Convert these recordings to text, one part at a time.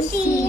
see.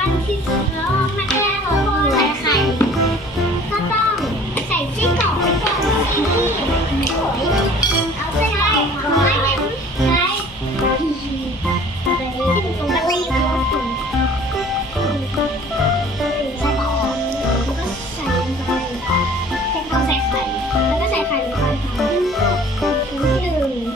กันที่ล้อไม่เด้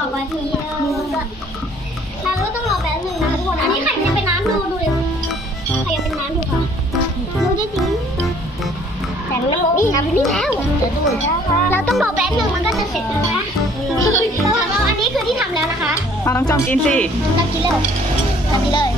อมาทีเดีวน้ำก็ต้องรอแป๊บหนึงนะทุกคน อันนี้ไข่จะเป็นน้ำดูดูเลยไข่จะเป็นน้ำดูค่ะดูได้จริงแต่ไม่ลบนี่น้ำนี่แล้วเดี๋ยวดูเราต้องรอแป๊บหนึงมันก็จะเสร็จแล้วนะเราอันนี้คือที่ทำแล้วนะคะเอาน้องจอมกินสิเรากินเลยเรากินเลย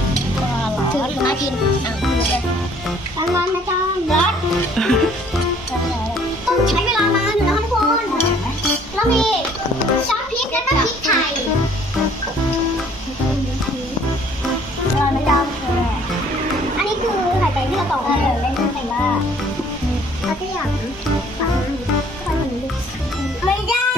ถือมากินร้อนร้อนนะจอมร้อน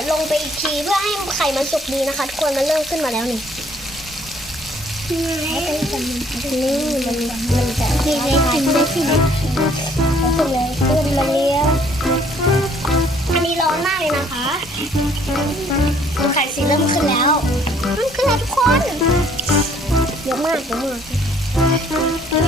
ยวลงไปอีกทีเพื่อให้ไข่มันสุกดีนะคะทุกคนมันเริ่มขึ้นมาแล้วนี่นี่มันมันจะกินเลยกินได้ใช่ไหมขึ้เลยขึ้นมาเลี้ยอันนี้ร้อนมากเลยนะคะไข่สีเริ่มขึ้นแล้วมัมขึ้นแล้วทุกคนเยอะมากเยอะมาก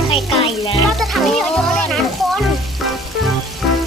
ไข่ไก่แล้วเราจะทำให้เยอะๆเลยนะทุกคน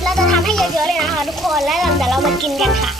เราจะทำให้เยอะๆเลยนะคะทุกคนแล้วเดี๋ยวเรามากินกันค่ะ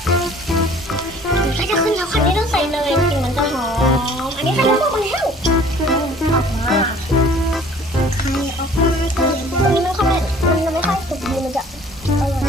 Yeah,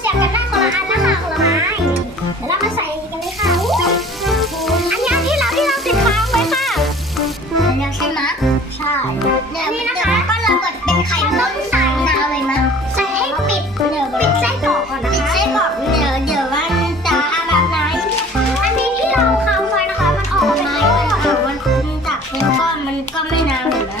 างหมดนะ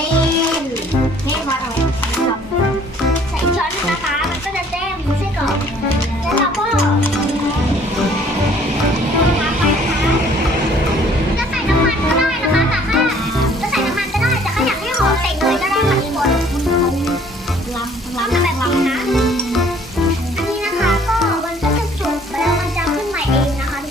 นี่นี่พอดเอา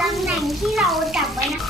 ตำแหน่งที่เราจับไว้นะ